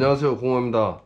안녕하세요. 공호입니다.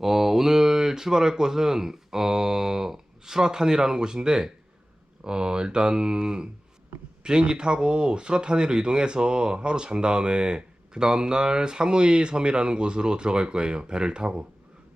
어, 오늘 출발할 곳은 어, 수라탄이라는 곳인데 어, 일단 비행기 타고 수라탄이로 이동해서 하루 잔 다음에 그 다음날 사무이 섬이라는 곳으로 들어갈 거예요. 배를 타고.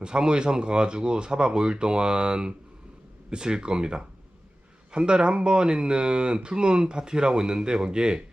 사무이 섬 가가지고 4박 5일 동안 있을 겁니다. 한 달에 한 번 있는 풀문 파티라고 있는데 거기에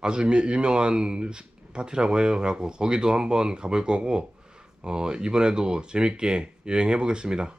아주 미- 유명한 파티라고 해요. 그래갖고 거기도 한번 가볼 거고 어, 이번에도 재밌게 여행해 보겠습니다.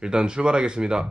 일단 출발하겠습니다.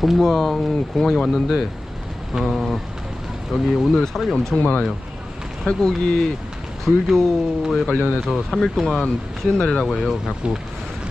동무항 공항에 왔는데 어, 여기 오늘 사람이 엄청 많아요. 태국이 불교에 관련해서 3일 동안 쉬는 날이라고 해요. 그래갖고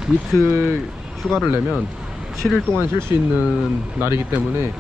이틀 휴가를 내면 7일 동안 쉴 수 있는 날이기 때문에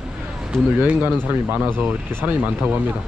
오늘 여행 가는 사람이 많아서 이렇게 사람이 많다고 합니다.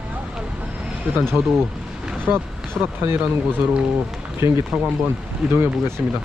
일단 저도 수라, 수라탄이라는 곳으로 비행기 타고 한번 이동해 보겠습니다.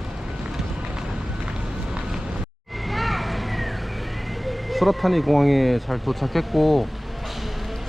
수라타니 공항에 잘 도착했고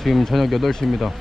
지금 저녁 8시입니다.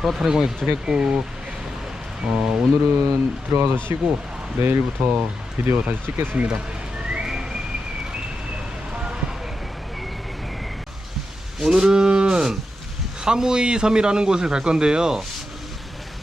수라타니 공항에 도착했고 어, 오늘은 들어가서 쉬고 내일부터 비디오 다시 찍겠습니다. 오늘은 사무이 섬이라는 곳을 갈 건데요.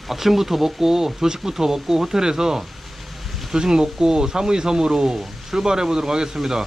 아침부터 먹고 조식부터 먹고 호텔에서 조식 먹고 사무이 섬으로 출발해 보도록 하겠습니다.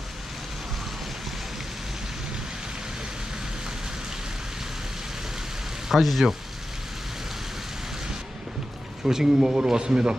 가시죠. 조식 먹으러 왔습니다.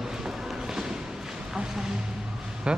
네?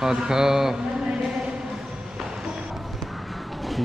사디카. 병. 쭉. 오케이, 쭉. No.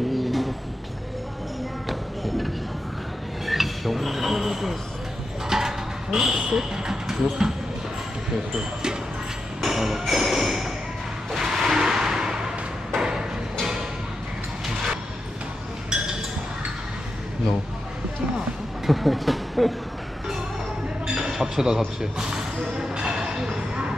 잡채다 잡채.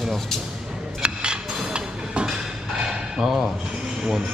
하나. 아, 원.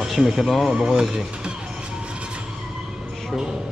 아침에 계란 하나 먹어야지. 쇼.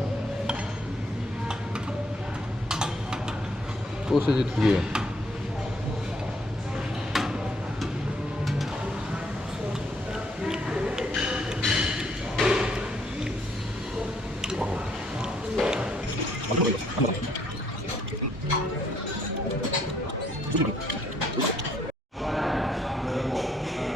소세지 두 개.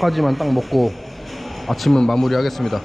빵까지만 딱 먹고 아침은 마무리하겠습니다.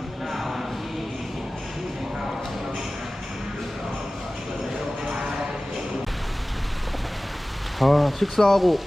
아 식사하고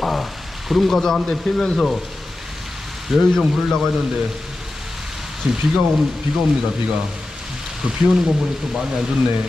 아 구름 과자 한 대 피면서 여유 좀 부리려고 했는데 지금 비가 오, 비가 옵니다 비가. 그비 오는 거 보니 또 많이 안 좋네.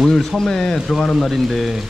오늘 섬에 들어가는 날인데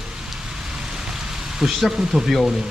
또 시작부터 비가 오네요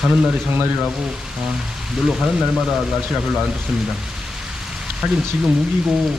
가는 날이 장날이라고 아, 놀러 가는 날마다 날씨가 별로 안 좋습니다. 하긴 지금 우기고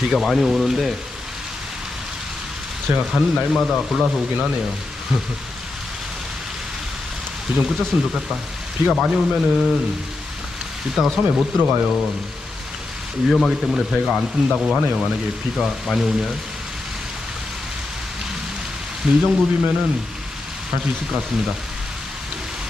비가 많이 오는데 제가 가는 날마다 골라서 오긴 하네요. 비좀 그쳤으면 좋겠다. 비가 많이 오면은 이따가 섬에 못 들어가요. 위험하기 때문에 배가 안 뜬다고 하네요 만약에 비가 많이 오면. 이 정도 비면은 갈 수 있을 것 같습니다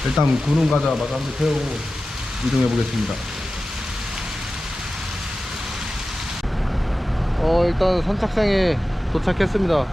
일단 구름 과자 마저 한대 태우고 이동해 보겠습니다. 어 일단 선착장에 도착했습니다.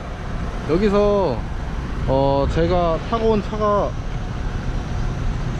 여기서 어 제가 타고 온 차가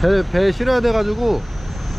배, 배에 실어야 돼 가지고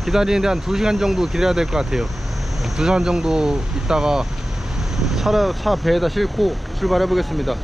기다리는데 한 2시간 정도 기다려야 될 것 같아요. 2시간 정도 있다가 차를, 차 배에다 싣고 출발해 보겠습니다.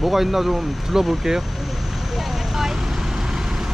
뭐가 있나 좀 둘러볼게요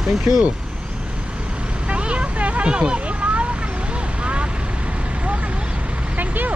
땡큐 Thank you, say hello. Thank you.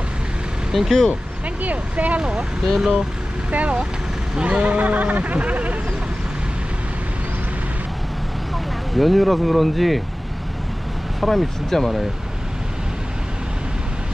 땡큐 Thank you. Say hello. Say hello. 연휴라서 그런지 사람이 진짜 많아요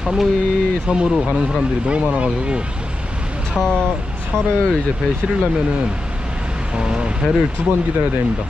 사무이 섬으로 가는 사람들이 너무 많아가지고 차, 차 차를 이제 배에 실으려면은 어, 배를 두 번 기다려야 됩니다.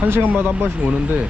한 시간마다 한 번씩 오는데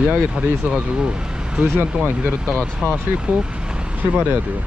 예약이 다 돼 있어 가지고 두 시간 동안 기다렸다가 차 싣고 출발해야 돼요.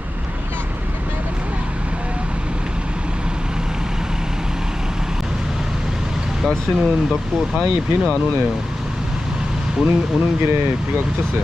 날씨는 덥고 다행히 비는 안 오네요. 오는 오는 길에 비가 그쳤어요.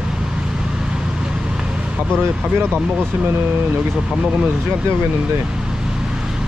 밥을 밥이라도 안 먹었으면은 여기서 밥 먹으면서 시간 때우겠는데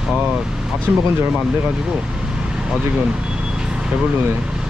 아 아침 먹은 지 얼마 안 돼가지고 아직은 배불르네.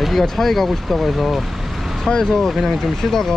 애기가 차에 가고 싶다고 해서 차에서 그냥 좀 쉬다가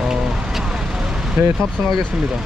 어, 배에 탑승하겠습니다.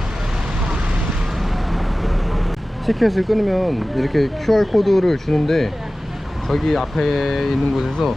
티켓을 끊으면 이렇게 QR코드를 주는데 저기 앞에 있는 곳에서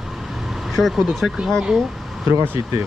QR코드 체크하고 들어갈 수 있대요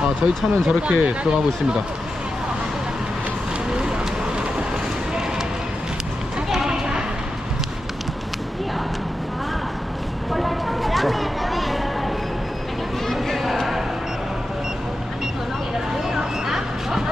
아 저희 차는 저렇게 들어가고 있습니다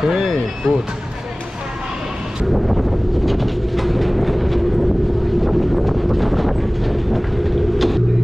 오케이 굿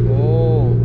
오.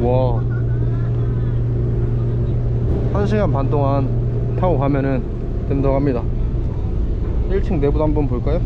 와. 한 시간 반 동안 타고 가면은 된다고 합니다. 1층 내부도 한번 볼까요?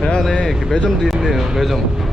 배 안에 이렇게 매점도 있네요, 매점.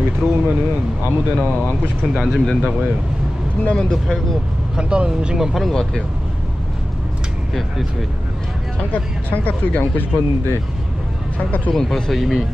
여기 들어오면은 아무데나 앉고 싶은데 앉으면 된다고 해요. 컵라면도 팔고 간단한 음식만 파는 것 같아요. 이렇게 way. 창가 창가 쪽에 앉고 싶었는데 창가 쪽은 벌써 이미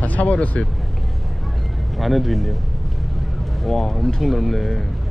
다 차버렸어요. 안에도 있네요. 와 엄청 넓네.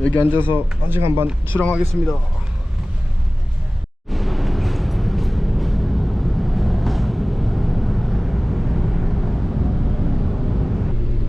여기 앉아서 한 시간 반 출항하겠습니다.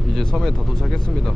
이제 섬에 다 도착했습니다.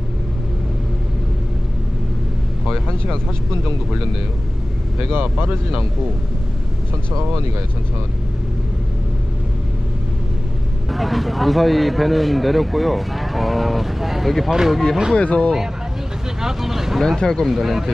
거의 1시간 40분 정도 걸렸네요. 배가 빠르진 않고 천천히 가요, 천천히. 무사히 배는 내렸고요. 어, 여기 바로 여기 항구에서 렌트 할 겁니다, 렌트.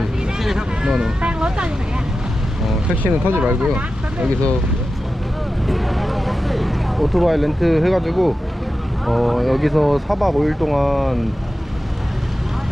tay này à? 어, 택시는 타지 말고요. 여기서 오토바이 렌트 해가지고 어, 여기서 4박 5일 동안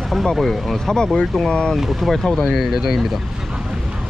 3박 5일, 어, 4박 5일 동안 오토바이 타고 다닐 예정입니다.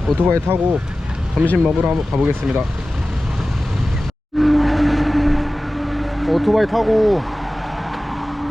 오토바이 타고 점심 먹으러 가보겠습니다. 오토바이 타고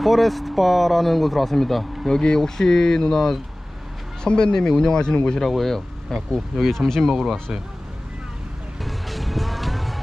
포레스트 바라는 곳으로 왔습니다. 여기 옥시 누나 선배님이 운영하시는 곳이라고 해요. 그래갖고 여기 점심 먹으러 왔어요.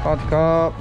까티캅.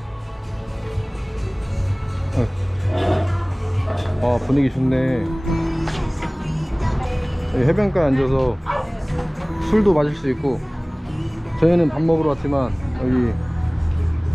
아 분위기 좋네. 해변가에 앉아서 술도 마실 수 있고 저희는 밥 먹으러 왔지만 여기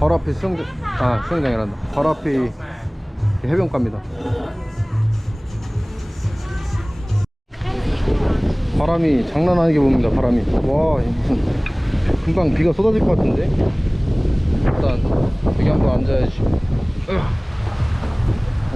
바로 앞에 수영장 아 수영장이란다. 바로 앞이 해변가입니다. 바람이 장난 아니게 붑니다 바람이. 와 무슨 금방 비가 쏟아질 것 같은데? 일단 여기 한번 앉아야지.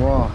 와.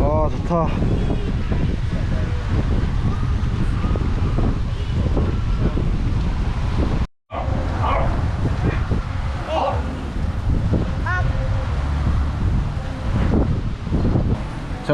아 좋다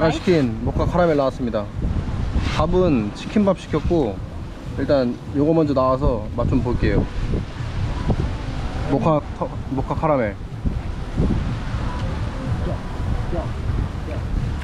제가 시킨 모카 카라멜 나왔습니다. 밥은 치킨밥 시켰고 일단 요거 먼저 나와서 맛 좀 볼게요. 모카 커- 모카 카라멜.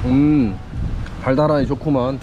음 달달하니 좋구만.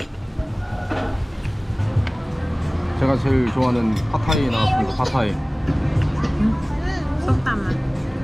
제가 제일 좋아하는 팟타이 나왔습니다. 팟타이.ส้มtầm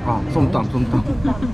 à? 아 쏨땀 쏨땀.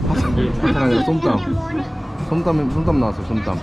팟타이 아니라 쏨땀. 솜땀 솜땀 나왔어 솜땀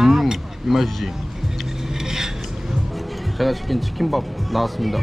음 이 맛이지. 제가 시킨 치킨밥 나왔습니다.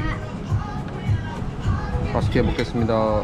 맛있게 먹겠습니다.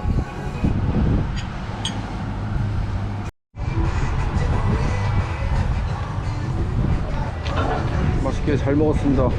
맛있게 잘 먹었습니다.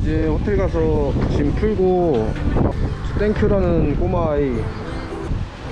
이제 호텔 가서 짐 풀고 땡큐라는 꼬마 아이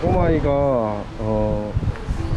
꼬마아이가 어,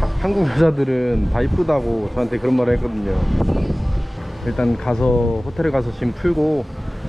하- 한국 여자들은 다 이쁘다고 저한테 그런 말을 했거든요. 일단 가서 호텔에 가서 짐 풀고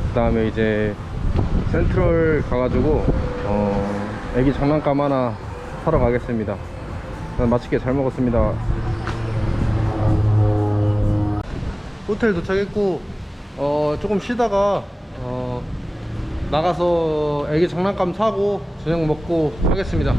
그 다음에 이제 센트럴 가가지고 어, 애기 장난감 하나 사러 가겠습니다. 맛있게 잘 먹었습니다. 호텔 도착했고 어, 조금 쉬다가 어, 나가서 애기 장난감 사고 저녁 먹고 하겠습니다.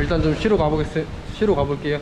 일단 좀 쉬러 가보겠 쉬러 가볼게요.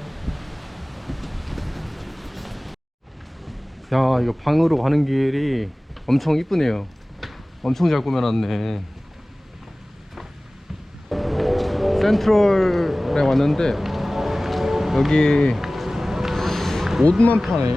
야 이거 방으로 가는 길이 엄청 이쁘네요. 엄청 잘 꾸며놨네. 센트럴에 왔는데 여기 옷만 파네.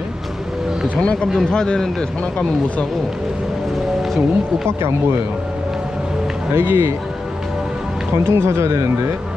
장난감 좀 사야 되는데 장난감은 못 사고 지금 옷, 옷밖에 안 보여요. 애기 권총 사줘야 되는데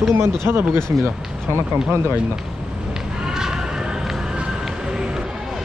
조금만 더 찾아보겠습니다. 장난감 파는 데가 있나?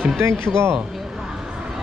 지금 땡큐가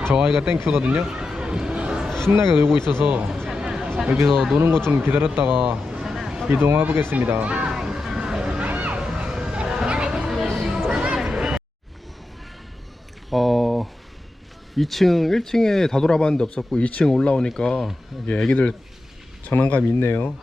저 아이가 땡큐거든요. 신나게 놀고 있어서 여기서 노는 것 좀 기다렸다가 이동해 보겠습니다. 어 2층 1층에 다 돌아봤는데 없었고 2층 올라오니까 여기 애기들 장난감이 있네요.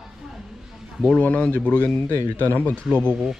뭘 원하는지 모르겠는데 일단 한번 둘러보고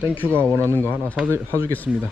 땡큐가 원하는 거 하나 사주, 사주겠습니다.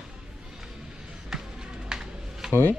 어이?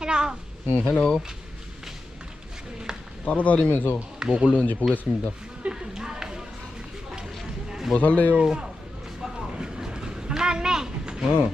Hello. 응, 헬로. 따라다니면서 뭐 고르는지 보겠습니다. 뭐 살래요? Cảm ơn mẹ. 응.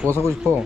뭐 사고 싶어?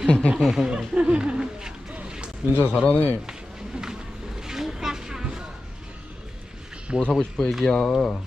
민서 잘하네. 뭐 사고 싶어 애기야?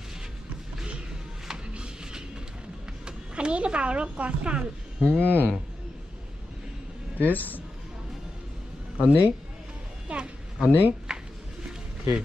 바닐을 먹을 거 참. 음. This 언니? 야. 언니? 오케이.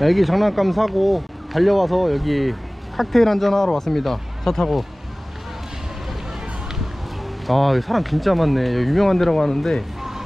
애기 장난감 사고 달려와서 여기 칵테일 한잔 하러 왔습니다. 차 타고. 아, 사람 진짜 많네. 여기 유명한 데라고 하는데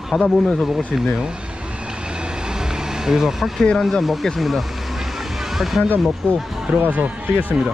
바다 보면서 먹을 수 있네요. 여기서 칵테일 한 잔 먹겠습니다. 칵테일 한 잔 먹고 들어가서 뛰겠습니다.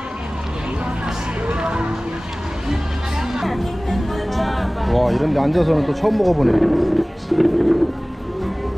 와, 이런 데 앉아서는 또 처음 먹어보네.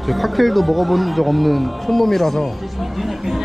저 칵테일도 먹어본 적 없는 촌놈이라서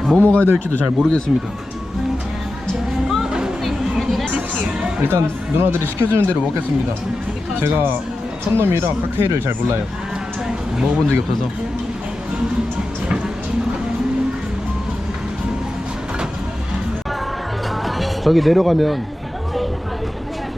뭐 먹어야 될지도 잘 모르겠습니다. 일단 누나들이 시켜주는 대로 먹겠습니다. 제가 촌놈이라 칵테일을 잘 몰라요. 먹어본 적이 없어서. 저기 내려가면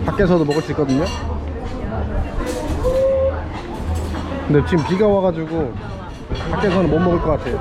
밖에서도 먹을 수 있거든요. 근데 지금 비가 와가지고 밖에서는 못 먹을 것 같아요.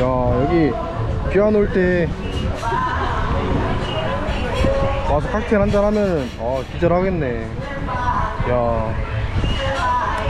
야 여기 비 안 올 때 와서 칵테일 한잔 하면 아 기절하겠네. 야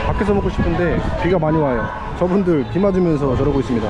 밖에서 먹고 싶은데 비가 많이 와요. 저분들 비 맞으면서 저러고 있습니다.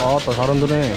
아따 잘한드네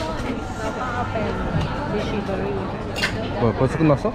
뭐야 벌써 끝났어?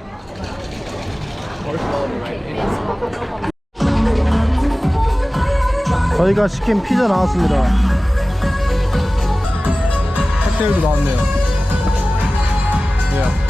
저희가 시킨 피자 나왔습니다 칵테일도 나왔네요 예.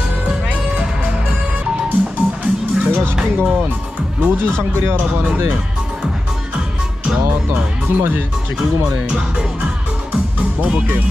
제가 시킨 건 로즈 상그리아라고 하는데 아따 무슨 맛일지 궁금하네 먹어볼게요.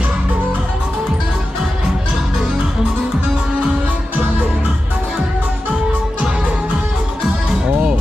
어,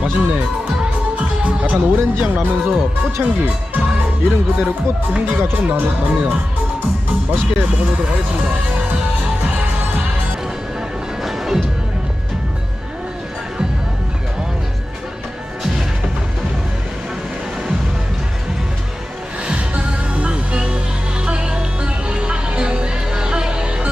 맛있네. 약간 오렌지향 나면서 꽃향기. 이름 그대로 꽃향기가 조금 나, 납니다. 맛있게 먹어보도록 하겠습니다.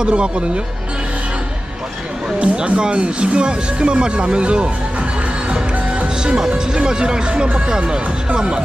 호두가 들어갔거든요. 약간 시큼한, 시큼한 맛이 나면서 씨맛, 치즈 맛이랑 시큼함밖에 안 나요. 시큼한 맛.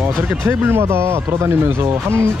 와 저렇게 테이블마다 돌아다니면서 한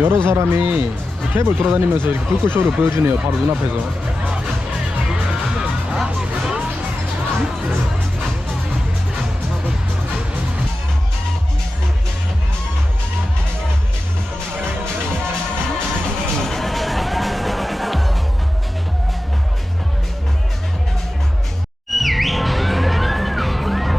여러 사람이 테이블 돌아다니면서 이렇게 불꽃쇼를 보여주네요 바로 눈앞에서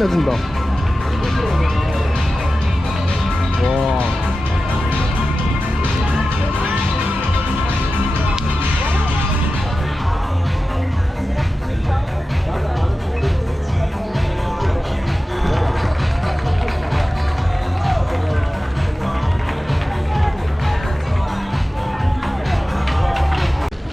끝내준다 와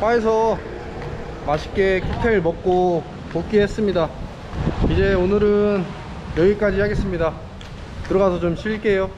바에서 맛있게 칵테일 먹고 복귀했습니다. 이제 오늘은 여기까지 하겠습니다. 들어가서 좀 쉴게요.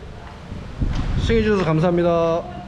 시청해주셔서 감사합니다.